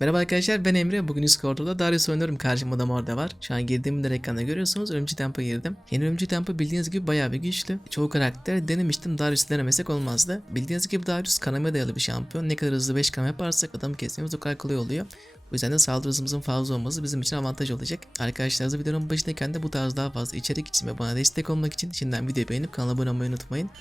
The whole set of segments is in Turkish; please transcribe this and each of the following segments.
Merhaba arkadaşlar ben Emre. Bugün koridorda Darius oynuyorum. Karşımda da Morde var. Şu an girdiğimde ekranda görüyorsunuz. Ölümcü Temp'a girdim. Yeni Ölümcü Temp'a bildiğiniz gibi bayağı bir güçlü. Çoğu karakter denemiştim. Darius'u denemesek olmazdı. Bildiğiniz gibi Darius kanamaya dayalı bir şampiyon. Ne kadar hızlı 5 kanama yaparsak adamı kesmemiz o kadar kolay oluyor. O yüzden de saldırı hızımızın fazla olması bizim için avantaj olacak. Arkadaşlar videonun başındayken de bu tarz daha fazla içerik için ve bana destek olmak için şimdiden videoyu beğenip kanala abone olmayı unutmayın.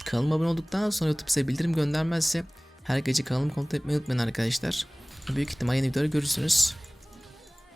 Kanalıma abone olduktan sonra YouTube size bildirim göndermezse her gece kanalımı kontrol etmeyi unutmayın arkadaşlar. Büyük ihtimal yeni videoları görürsünüz.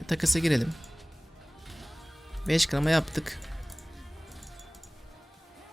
Takasa girelim. 5 krama yaptık.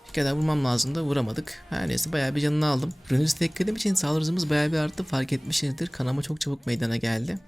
Bir kadar vurmam lazımdı vuramadık. Her neyse bayağı bir canını aldım. Rünüzü teklediğim için saldırı hızımız bayağı bir arttı fark etmişsinizdir. Kanama çok çabuk meydana geldi.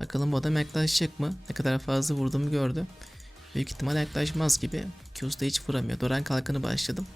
Bakalım bu adam yaklaşacak mı? Ne kadar fazla vurduğumu gördü. Büyük ihtimal yaklaşmaz gibi. Q'su da hiç vuramıyor. Doran kalkanı başladım.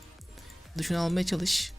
Şunu almaya çalış.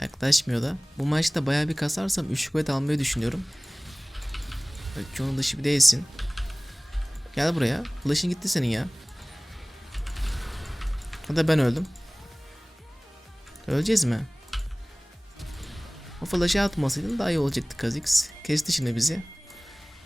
Yaklaşmıyor da. Bu maçta bayağı bir kasarsam 3 kuvvet almayı düşünüyorum. Q'nun dışı bir değilsin. Gel buraya. Flash'ın gitti senin ya. Hatta ben öldüm. Öleceğiz mi? O flash'ı atmasaydın daha iyi olacaktı Kha'Zix. Kesti şimdi bizi.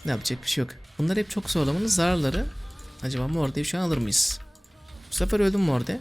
Ne yapacak bir şey yok. Bunlar hep çok zorlamanın zararları. Acaba Morde'yi şu an alır mıyız? Bu sefer öldüm Morde.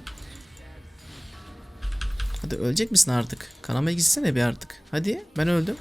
Hadi ölecek misin artık? Kanamaya gitsene bir artık. Hadi ben öldüm.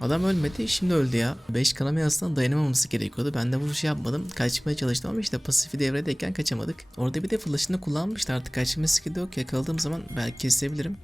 Adam ölmedi şimdi öldü ya. 5 kanama aslında dayanamaması gerekiyordu. Ben de vuruş yapmadım. Kaçmaya çalıştım ama işte pasifi devredeyken kaçamadık. Orada bir de flash'ını kullanmıştı artık kaçma skill'i yok. Yakaladığım zaman belki kesebilirim.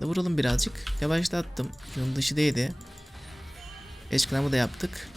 Da vuralım birazcık. Yavaşlattım. Yolun dışı değdi. 5 kanamı da yaptık.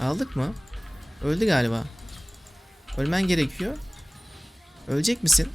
Aldık mı? Öldü galiba. Ölmen gerekiyor. Ölecek misin?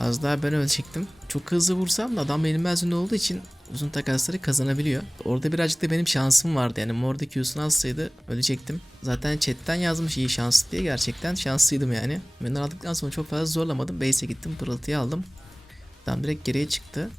Az daha ben ölecektim. Çok hızlı vursam da adam benim mezun olduğu için uzun takasları kazanabiliyor. Orada birazcık da benim şansım vardı yani Morde Q'sunu alsaydı ölecektim. Zaten chatten yazmış iyi şanslı diye gerçekten şanslıydım yani. Ben aldıktan sonra çok fazla zorlamadım. Base'e gittim pırıltıyı aldım. Adam direkt geriye çıktı.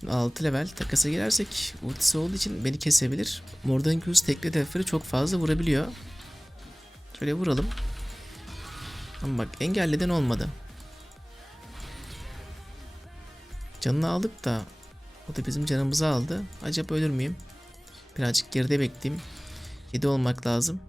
Şimdi 6 level takasa girersek ultisi olduğu için beni kesebilir. Morde'nin Q'su tekli hedefleri çok fazla vurabiliyor. Şöyle vuralım. Ama bak engelleden olmadı. Canını aldık da o da bizim canımızı aldı. Acaba ölür müyüm? Birazcık geride bekleyeyim. 7 olmak lazım.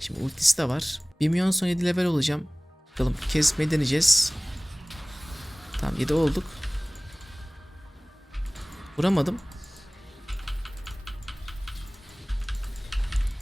Şimdi ultisi de var. 1 milyon son 7 level olacağım. Bakalım kesmeyi deneyeceğiz. Tamam 7 olduk. Vuramadım.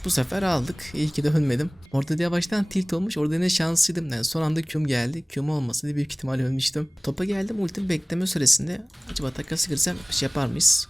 Bu sefer aldık. İyi ki de ölmedim. Orada yavaştan tilt olmuş. Orada ne şanslıydım. Yani son anda Q'm geldi. Q'm olmasaydı büyük ihtimal ölmüştüm. Topa geldim. Ultim bekleme süresinde. Acaba takası girsem bir şey yapar mıyız?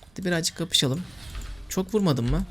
Hadi birazcık kapışalım. Çok vurmadım mı?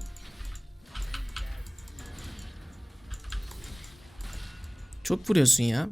Çok vuruyorsun ya.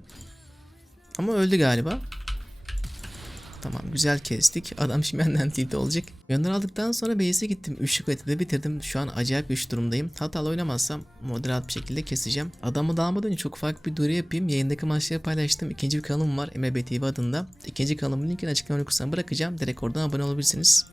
Ama öldü galiba. Tamam güzel kestik. Adam şimdi benden tilt olacak. Gönder aldıktan sonra base'e gittim. Üçlük de bitirdim. Şu an acayip güç durumdayım. Hatalı oynamazsam moderat bir şekilde keseceğim. Adamı dalmadan önce çok farklı bir duyuru yapayım. Yayındaki maçları paylaştım. İkinci bir kanalım var. MBTV adında. İkinci kanalımın linkini açıklama kısmına bırakacağım. Direkt oradan abone olabilirsiniz.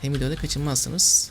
Hem videoda kaçınmazsınız.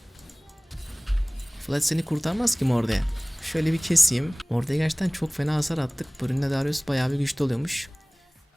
Flash seni kurtarmaz ki Morde. Şöyle bir keseyim. Morde'ye gerçekten çok fena hasar attık. Brunne Darius bayağı bir güçlü oluyormuş.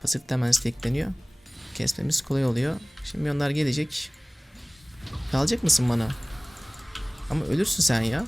Pasif hemen stackleniyor kesmemiz kolay oluyor. Şimdi onlar gelecek. Kalacak mısın bana? Ama ölürsün sen ya.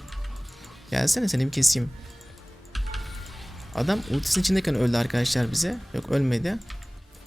Gelsene seni bir keseyim. Adam ultisinin içindeyken öldü arkadaşlar bize. Yok ölmedi.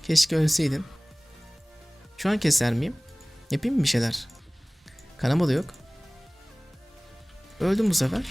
Keşke ölseydin. Şu an keser miyim? Yapayım mı bir şeyler? Kanama da yok. Öldüm bu sefer.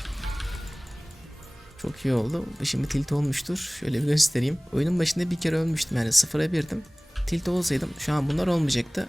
Çok iyi oldu. Şimdi tilt olmuştur. Şöyle bir göstereyim. Oyunun başında bir kere ölmüştüm yani sıfıra birdim tilt olsaydım şu an bunlar olmayacaktı.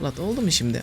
Ulan oldu mu şimdi?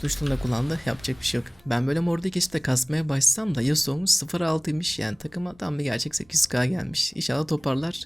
Tuşunu da kullandı. Yapacak bir şey yok. Ben böyle morda kesip de kasmaya başlasam da Yasuo'muz 0-6'ymış. Yani takıma tam bir gerçek 8k gelmiş. İnşallah toparlar.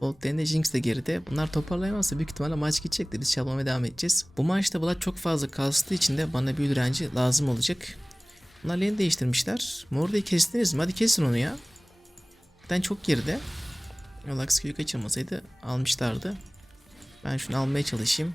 Bolt de Jinx de geride. Bunlar toparlayamazsa büyük ihtimalle maç gidecektir. Biz çalmamaya devam edeceğiz. Bu maçta Vlad çok fazla kastığı için de bana bir direnci lazım olacak. Bunlar lane değiştirmişler. Morda'yı kestiniz mi? Hadi kesin onu ya. Ben çok geride. Relax Q'yu kaçırmasaydı almışlardı. Ben şunu almaya çalışayım.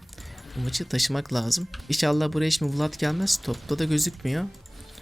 Bu maçı taşımak lazım. İnşallah buraya şimdi Vlad gelmez. Topta da gözükmüyor.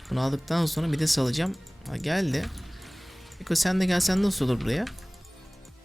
Bunu aldıktan sonra bir de salacağım. Ha, geldi. Eko sen de gelsen nasıl olur buraya?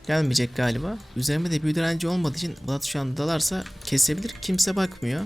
Gelmeyecek galiba. Üzerime de bir direnci olmadığı için Vlad şu an dalarsa kesebilir. Kimse bakmıyor.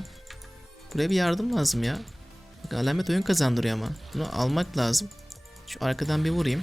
Buraya bir yardım lazım ya. Bak alamet oyun kazandırıyor ama. Bunu almak lazım. Şu arkadan bir vurayım.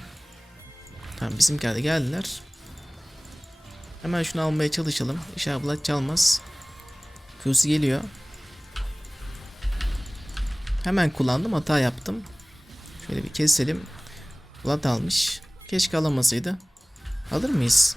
Tamam bizimkiler de geldiler. Hemen şunu almaya çalışalım. İnşallah çalmaz. Q'su geliyor. Hemen kullandım hata yaptım. Şöyle bir keselim. Vlad almış. Keşke alamasaydı. Alır mıyız?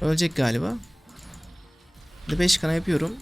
Ölecek galiba. Bir de 5 kana yapıyorum.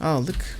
Aldık.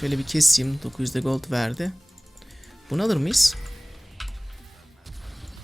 Şöyle bir keseyim. 900'de gold verdi. Bunu alır mıyız?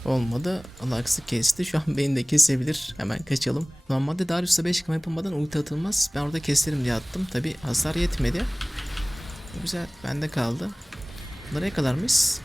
Olmadı. Alaks'ı kesti. Şu an beni de kesebilir. Hemen kaçalım. Normalde Darius'a 5 kama yapılmadan ulti atılmaz. Ben orada keserim diye attım. Tabi hasar yetmedi. Güzel. Bende kaldı. Bunları yakalar mıyız?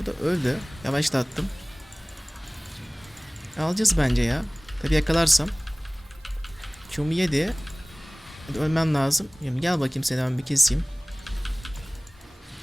Bu da öldü. Yavaşlattım. Alacağız bence ya. Tabi yakalarsam. Çumu yedi. Hadi ölmem lazım. Gel bakayım seni ben bir keseyim.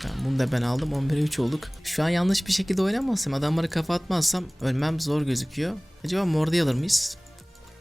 Tamam bunu da ben aldım. 11'e 3 olduk. Şu an yanlış bir şekilde oynamazsam adamlara kafa atmazsam ölmem zor gözüküyor. Acaba morda alır mıyız?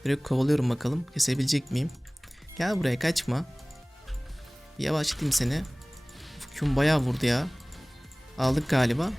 Direkt kovalıyorum bakalım. Kesebilecek miyim? Gel buraya kaçma. Bir yavaşlatayım seni. Fukun bayağı vurdu ya. Aldık galiba.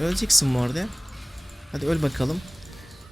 Öleceksin morde. Hadi öl bakalım.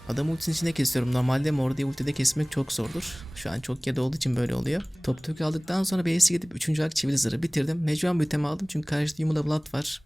Adam ultisinin içine kesiyorum. Normalde Mordi'yi ultide kesmek çok zordur. Şu an çok yerde olduğu için böyle oluyor. Top tük aldıktan sonra base'e gidip 3. ak çivili zırhı bitirdim. Mecburen bütemi aldım çünkü karşıda Yumula Blood var.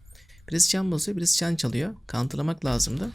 Birisi can basıyor, birisi can çalıyor. Counterlamak lazımdı.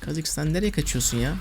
Kazik sen nereye kaçıyorsun ya?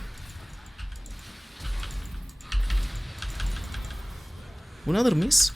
Bunu alır mıyız?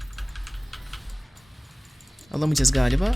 Alamayacağız galiba.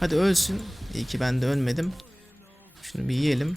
Hadi ölsün. İyi ki ben de ölmedim. Şunu bir yiyelim.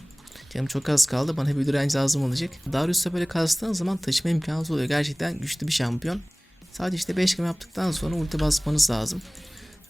Canım çok az kaldı. Bana bir direnç lazım olacak. Darius'a böyle kastığın zaman taşıma imkanı oluyor. Gerçekten güçlü bir şampiyon. Sadece işte 5 game yaptıktan sonra ulti basmanız lazım.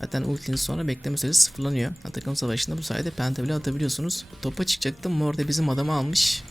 Zaten ultinin sonra bekleme süresi sıfırlanıyor. Takım savaşında bu sayede penta bile atabiliyorsunuz. Topa çıkacaktım. Orada bizim adamı almış.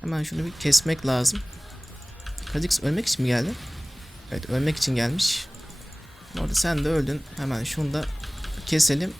Hemen şunu bir kesmek lazım. Kha'Zix ölmek için mi geldi? Evet ölmek için gelmiş. Orada sen de öldün. Hemen şunu da keselim.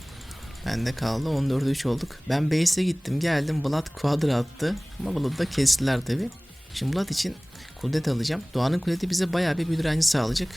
Bende kaldı. 14'e 3 olduk. Ben base'e gittim. Geldim. Vlad quadra attı. Ama Vlad'ı da kestiler tabi. Şimdi Vlad için kudet alacağım. Doğanın kudeti bize bayağı bir direnci sağlayacak.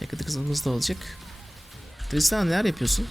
Yakıtı kızımız da olacak. Tristan neler yapıyorsun?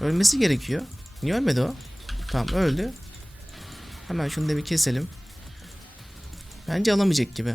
Ölmesi gerekiyor. Niye ölmedi o? Tamam öldü. Hemen şunu da bir keselim. Bence alamayacak gibi.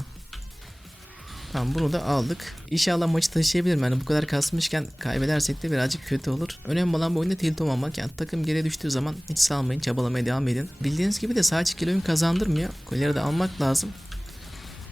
Tamam bunu da aldık. İnşallah maçı taşıyabilirim. Yani bu kadar kasmışken kaybedersek de birazcık kötü olur. Önemli olan bu oyunda tilt olmamak. Yani takım geriye düştüğü zaman hiç salmayın. Çabalamaya devam edin. Bildiğiniz gibi de sadece kilo oyun kazandırmıyor. Kuleleri de almak lazım.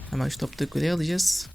Hemen şu topta kuleyi alacağız.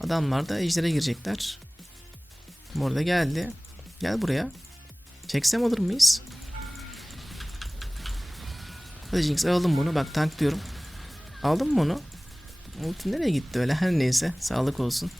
Adamlar da ejdere girecekler. Orada geldi. Gel buraya. Çeksem alır mıyız? Hadi Jinx alalım bunu. Bak tank diyorum. Aldın mı onu? Ulti nereye gitti öyle her neyse sağlık olsun.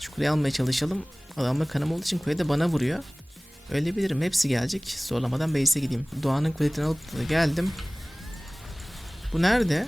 Şu kuleyi almaya çalışalım. Adamla kanım olduğu için kule de bana vuruyor. Öyle bilirim hepsi gelecek. Zorlamadan base'e gideyim. Doğan'ın kuletini alıp geldim. Bu nerede?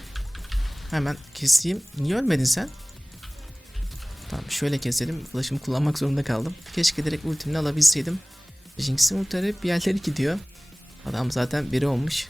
Hemen keseyim. Niye ölmedin sen? Tamam şöyle keselim. Flash'ımı kullanmak zorunda kaldım. Keşke direkt ultimini alabilseydim. Jinx'in ultileri bir yerlere gidiyor. Adam zaten biri olmuş.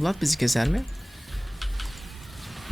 Vlad bizi keser mi?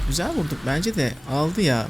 Güzel vurduk bence de aldı ya.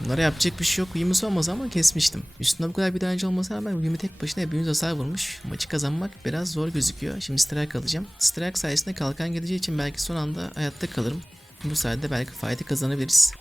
Bunlara yapacak bir şey yok. Uyumuz olmaz ama kesmiştim. Üstünde bu kadar bir direnci olmasına rağmen Uyum'u tek başına hepimiz hasar vurmuş. Maçı kazanmak biraz zor gözüküyor. Şimdi strike alacağım. Strike sayesinde kalkan geleceği için belki son anda hayatta kalırım. Bu sayede belki fight'i kazanabiliriz.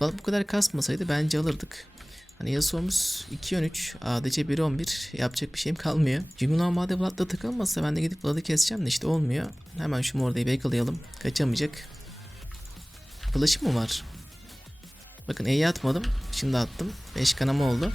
Bu kadar kasmasaydı bence alırdık. Hani Yasuo'muz 2-13, ADC 1-11 yapacak bir şeyim kalmıyor. Jimmy normalde Vlad'la takılmasa ben de gidip Vlad'ı keseceğim de işte olmuyor. Hemen şu mordayı yakalayalım. Kaçamayacak. Flash'ı mı var? Bakın E'yi atmadım. Şimdi attım. 5 kanama oldu.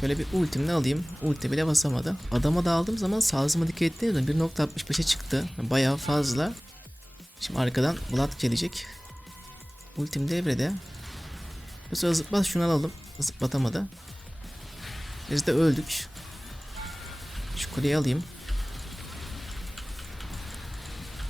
Şöyle bir ultimle alayım. Ulti bile basamadı. Adama da aldığım zaman sağlığıma dikkat ettiğimde 1.65'e çıktı. Bayağı fazla. Şimdi arkadan Vlad gelecek. Ultim devrede. Bu sefer zıplat şunu alalım. Zıplatamadı. Biz de öldük. Şu kuleyi alayım.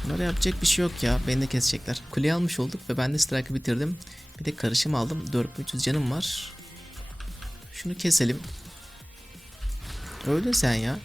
Bunlara yapacak bir şey yok ya. Beni de kesecekler. Kuleyi almış olduk ve ben de strike'ı bitirdim. Bir de karışım aldım. 4300 canım var. Şunu keselim. Öldün sen ya.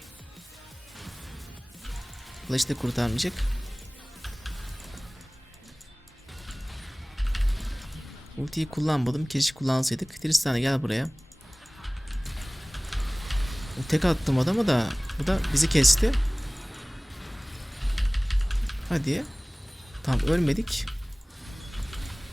Flash de kurtarmayacak. Ultiyi kullanmadım. Keşke kullansaydık. Tristana gel buraya. Tek attım adama da. Bu da bizi kesti. Hadi. Tamam ölmedik.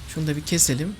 Şunu da bir keselim.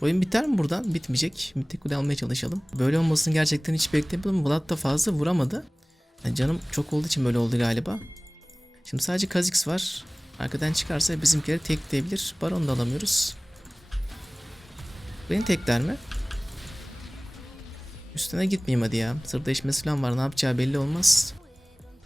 Oyun biter mi buradan? Bitmeyecek. Mitik kule almaya çalışalım. Böyle olmasını gerçekten hiç beklemiyordum. Vlad da fazla vuramadı. Yani canım çok olduğu için böyle oldu galiba. Şimdi sadece Kha'Zix var. Arkadan çıkarsa bizimkileri tekleyebilir. Baron da alamıyoruz. Beni tekler mi? Üstüne gitmeyeyim hadi ya. Sır değişmesi falan var. Ne yapacağı belli olmaz.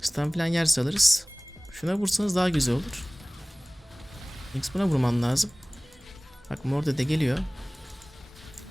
Stun falan yerse alırız. Şuna vursanız daha güzel olur. X buna vurmam lazım. Bak Morde de geliyor.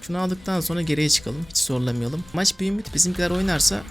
Şunu aldıktan sonra geriye çıkalım. Hiç zorlamayalım. Maç bir ümit bizimkiler oynarsa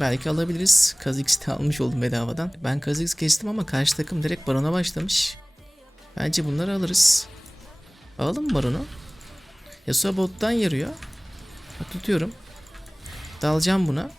belki alabiliriz. Kha'Zix'i de almış oldum bedavadan. Ben Kha'Zix kestim ama karşı takım direkt Baron'a başlamış. Bence bunları alırız. Alalım Baron'u? Yasuo bottan yarıyor. Tutuyorum. Dalacağım buna.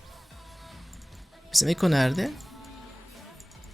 Bizim Eko nerede?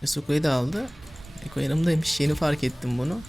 Yasuo'yu da aldı. Eko yanımdaymış. Yeni fark ettim bunu.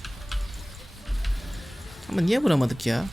Ama niye vuramadık ya?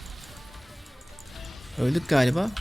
Öldük galiba.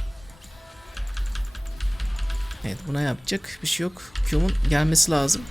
Evet buna yapacak bir şey yok. Q'mun gelmesi lazım.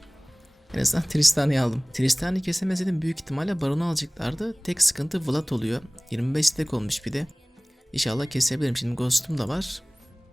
En azından Tristan'ı aldım. Tristan'ı kesemeseydim büyük ihtimalle Baron'u alacaklardı. Tek sıkıntı Vlad oluyor. 25 stack olmuş bir de. İnşallah kesebilirim. Şimdi Ghost'um da var.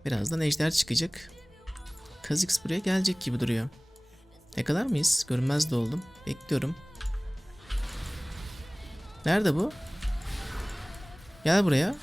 Birazdan ejder çıkacak. Kha'Zix buraya gelecek gibi duruyor. Ne kadar mıyız? Görünmez de oldum. Bekliyorum. Nerede bu? Gel buraya.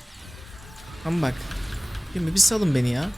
Ama bak. Şimdi bir salın beni ya.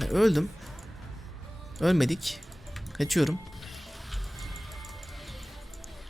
ya. Öldüm. Ölmedik. Kaçıyorum.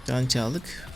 Can çaldık.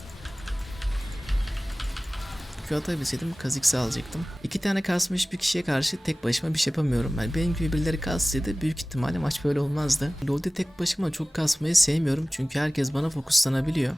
Q atabilseydim Kha'Zix'i alacaktım. İki tane kasmış bir kişiye karşı tek başıma bir şey yapamıyorum. Yani benim gibi birileri kassaydı büyük ihtimalle maç böyle olmazdı. LoL'de tek başıma çok kasmayı sevmiyorum çünkü herkes bana fokuslanabiliyor.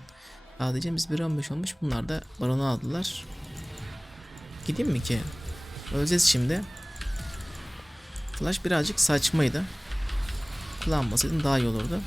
ADC'miz 1.15 olmuş bunlar da Baron'u aldılar. Gideyim mi ki? Öleceğiz şimdi. Flash birazcık saçmaydı. Kullanmasaydım daha iyi olurdu.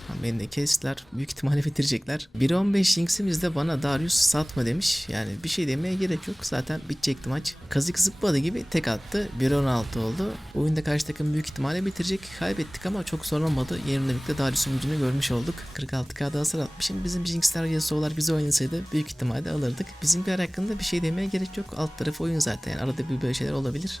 Beni de kestiler. Büyük ihtimalle bitirecekler. 1.15 Jinx'imiz de bana Darius satma demiş. Yani bir şey demeye gerek yok. Zaten bitecekti maç. Kazık zıpladı gibi tek attı. 1.16 oldu. Oyunda karşı takım büyük ihtimalle bitirecek. Kaybettik ama çok sorun olmadı. Yerinde birlikte Darius'un gücünü görmüş olduk. 46k'da hasar atmışım. Bizim Jinx'ler Yasuo'lar bize oynasaydı büyük ihtimalle alırdık. Bizimkiler hakkında bir şey demeye gerek yok. Alt tarafı oyun zaten. Yani arada bir böyle şeyler olabilir.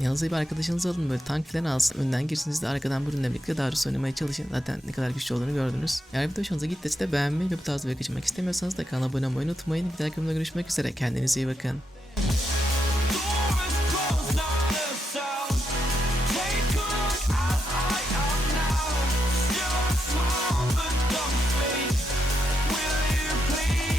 Yanınıza bir arkadaşınızı alın böyle tank falan alsın. Önden girsiniz de arkadan bölümle birlikte Darius oynamaya çalışın. Zaten ne kadar güçlü olduğunu gördünüz. Eğer video hoşunuza gittiyse de beğenmeyi ve bu tarz video kaçırmak istemiyorsanız da kanala abone olmayı unutmayın. Bir dahaki videoda görüşmek üzere. Kendinize iyi bakın.